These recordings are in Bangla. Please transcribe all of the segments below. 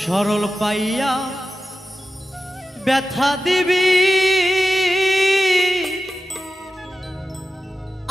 সরল পাইয়া ব্যথা দিবি।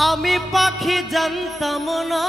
আমি পাখি জানতাম না।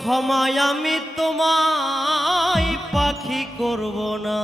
ক্ষমায় আমি তোমায় পাখি করব না।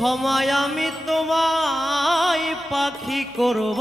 ক্ষমায় আমি তোমায় পাখি করব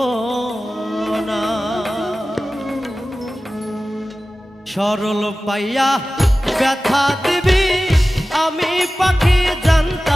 না। সরল পাইয়া ব্যথা দিবি আমি পাখি জানতাম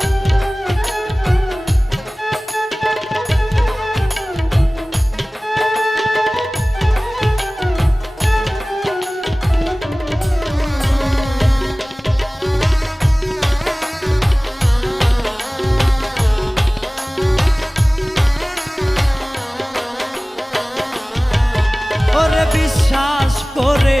বিশ্বাস করে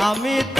আমি তরে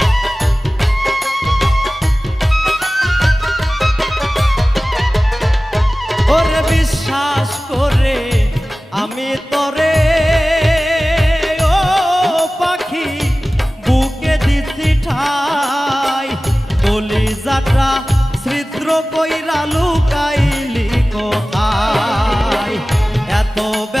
এত ব্যথা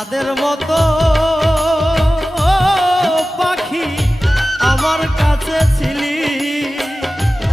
যাদের মতো পাখি আমার কাছে ছিলি।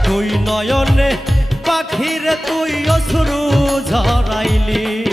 তুই নয়নে পাখির তুই অসুরু ঝরাইলি।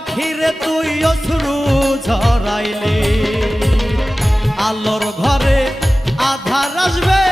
পাখিরে তুই অশ্রু ঝরাইলি। আলোর ঘরে আধার আসবে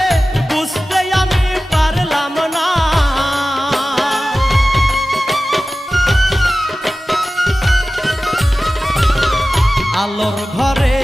আলোর ঘরে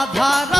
আধার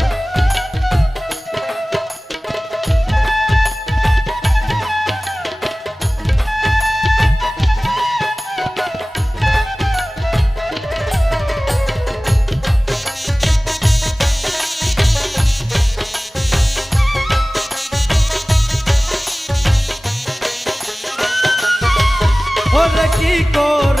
করে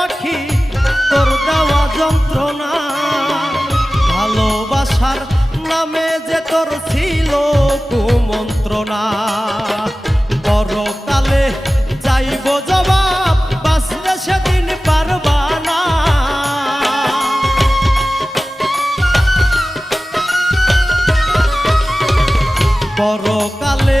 পরকালে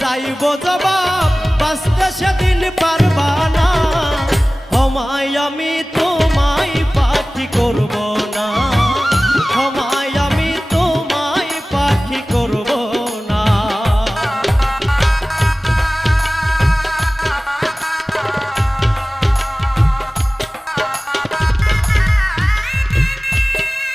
যাইব জবাব বাঁচতে সেদিন পারবা না। ক্ষমায় আমি তোমায় পাখি করব।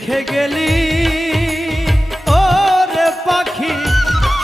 রেখে গেলি। ওরে পাখি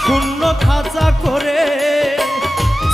শূন্য খাঁচা করে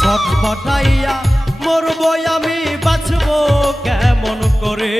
ছটফটাইয়া মরবো আমি বাঁচবো কেমন করে?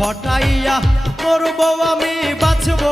ফটাইয়া করব আমি, বাঁচব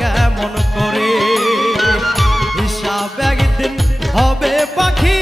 কেমন করে? হিসাব একদিন হবে পাখি,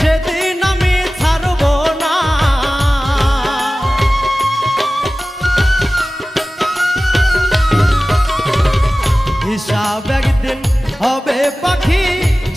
সেদিন আমি ছাড়ব না। হিসাব একদিন হবে পাখি,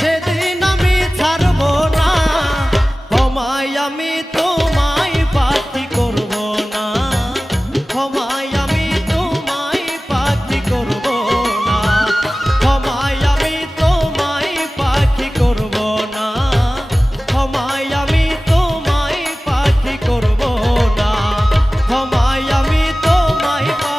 সেদিন আমি ছাড়ব না। তোমায় আমি